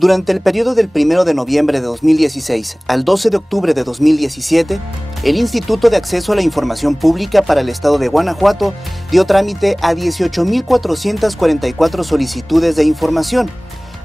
Durante el periodo del 1 de noviembre de 2016 al 12 de octubre de 2017, el Instituto de Acceso a la Información Pública para el Estado de Guanajuato dio trámite a 18.444 solicitudes de información.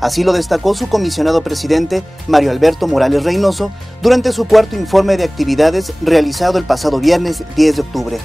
Así lo destacó su comisionado presidente, Mario Alberto Morales Reynoso, durante su cuarto informe de actividades realizado el pasado viernes 10 de octubre.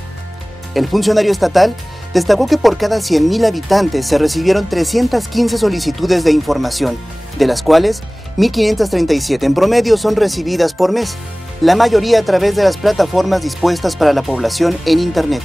El funcionario estatal destacó que por cada 100.000 habitantes se recibieron 315 solicitudes de información, de las cuales 1.537 en promedio son recibidas por mes, la mayoría a través de las plataformas dispuestas para la población en Internet.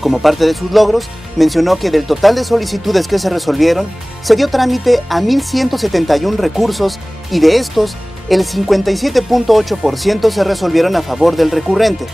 Como parte de sus logros, mencionó que del total de solicitudes que se resolvieron, se dio trámite a 1.171 recursos y de estos, el 57.8% se resolvieron a favor del recurrente,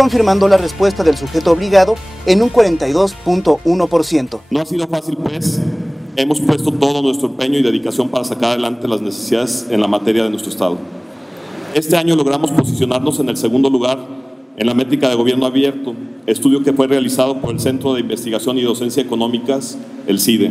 confirmando la respuesta del sujeto obligado en un 42.1%. No ha sido fácil, pues. Hemos puesto todo nuestro empeño y dedicación para sacar adelante las necesidades en la materia de nuestro Estado. Este año logramos posicionarnos en el segundo lugar en la métrica de gobierno abierto, estudio que fue realizado por el Centro de Investigación y Docencia Económicas, el CIDE,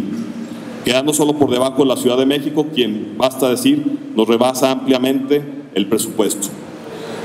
quedando solo por debajo de la Ciudad de México, quien, basta decir, nos rebasa ampliamente el presupuesto.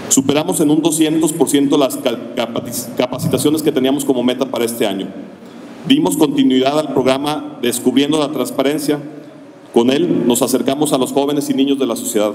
Superamos en un 200% las capacitaciones que teníamos como meta para este año. Dimos continuidad al programa Descubriendo la Transparencia. Con él nos acercamos a los jóvenes y niños de la sociedad.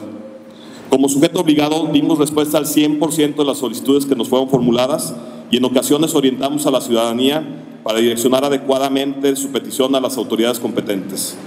Como sujeto obligado dimos respuesta al 100% de las solicitudes que nos fueron formuladas y en ocasiones orientamos a la ciudadanía para direccionar adecuadamente su petición a las autoridades competentes.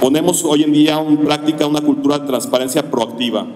Ponemos hoy en día en práctica una cultura de transparencia proactiva,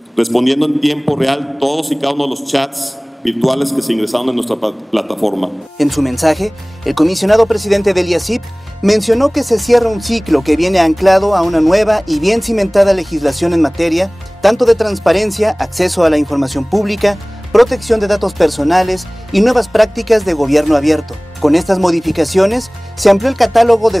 respondiendo en tiempo real todos y cada uno de los chats virtuales que se ingresaron en nuestra plataforma. En su mensaje, el comisionado presidente del IACIP mencionó que se cierra un ciclo que viene anclado a una nueva y bien cimentada legislación en materia, tanto de transparencia, acceso a la información pública, protección de datos personales y nuevas prácticas de gobierno abierto. Con estas modificaciones, se amplió el catálogo de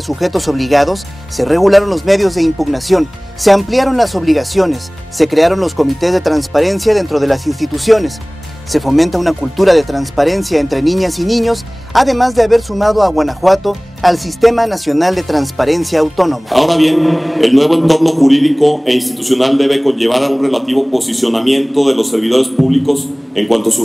sujetos obligados, se regularon los medios de impugnación, se ampliaron las obligaciones, se crearon los comités de transparencia dentro de las instituciones, se fomenta una cultura de transparencia entre niñas y niños, además de haber sumado a Guanajuato al Sistema Nacional de Transparencia Autónomo. Ahora bien, el nuevo entorno jurídico e institucional debe conllevar a un relativo posicionamiento de los servidores públicos en cuanto a su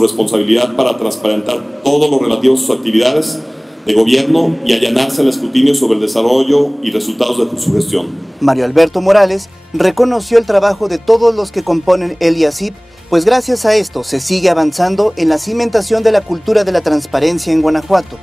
responsabilidad para transparentar todo lo relativo a sus actividades de gobierno y allanarse al escrutinio sobre el desarrollo y resultados de su gestión. Mario Alberto Morales reconoció el trabajo de todos los que componen el IACIP pues gracias a esto se sigue avanzando en la cimentación de la cultura de la transparencia en Guanajuato.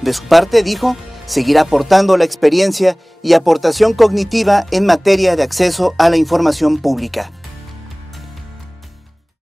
De su parte, dijo, seguirá aportando la experiencia y aportación cognitiva en materia de acceso a la información pública.